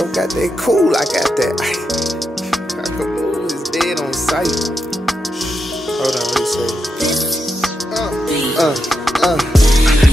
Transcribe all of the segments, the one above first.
that cool, I got that. I can move, it's dead on sight. Hold on, what you say? Uh, uh, uh.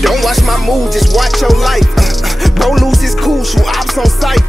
Don't watch my moves, just watch your life. Uh, uh, bro, lose his cool, shoot ops on sight.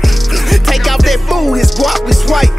Take out that fool, his guap is white.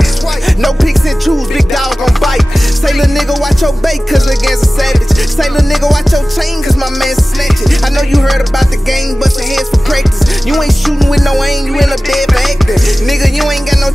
No picks and choose, big dog gon' bite. Say little nigga, watch your bait, cause against a savage. Say little nigga, watch your chain, cause my man snatching. I know you heard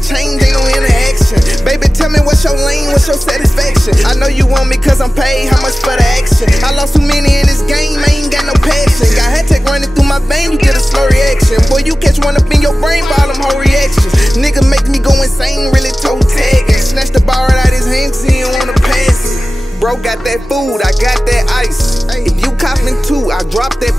change, ain't no interaction. Baby, tell me what's your lane, what's your satisfaction? I know you want me cause I'm paid, how much for the action? I lost too many in this game, I ain't got no passion. Got tech running through my vein, you get a slow reaction. Boy, you catch one up in your brain for all them whole reactions. Nigga make me go insane, really toe tagging. Snatch the right out his hand, cause he don't wanna pass it. Bro got that food, I got that ice. If you copping too, I drop that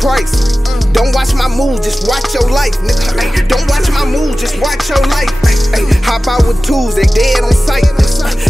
price. Don't watch my moves, just watch your life, nigga. Ay, don't watch my moves, just watch your life. Ay, ay, hop out with tools, they dead on sight.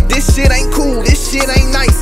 This shit ain't cool, this shit ain't nice.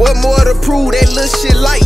What more to prove? That little shit light.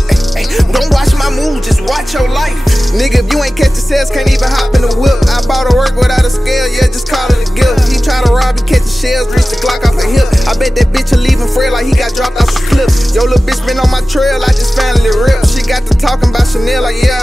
Don't watch my moves, just watch your life. Nigga, if you ain't catch the sales, can't even hop in the whip. I bought a work without a scale, yeah, just call it a gift. He try to rob, he catch the shells, reach the Glock off a hip. I bet that bitch will leave him frail like he got dropped off a cliff. Yo, little bitch been on my trail, I just finally ripped. She got to talking about Chanel, like, yeah,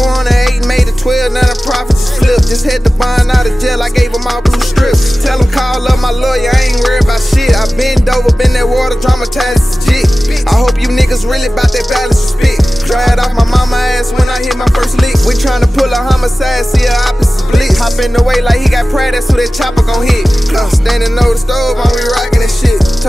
A 408, made it 12, now the profits flipped. Just had to bond out of jail, I gave him all blue strips. Tell him call up my lawyer, I ain't worried about shit. I bend over, been that water, traumatized jit. I hope you niggas really bout that balance of spit. It off my mama ass when I hit my first lick. We tryna pull a homicide, see a opposite split. Hop in the way like he got pride, that's who that chopper gon' hit. Standing over the stove, on we shit.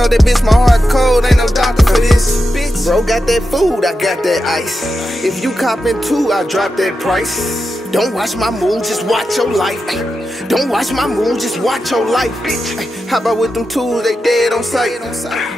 Told that bitch my heart cold, ain't no doctor for this. Bitch, bro got that food, I got that ice. If you coppin' two, I drop that price. Don't watch my mood, just watch your life. Don't watch my mood, just watch your life. Ay, How about with them tools, they dead on sight.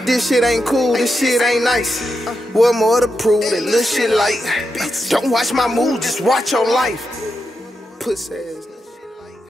This shit ain't cool, this shit ain't nice. What more to prove, that little shit light. Don't watch my mood, just watch your life. Pussy ass.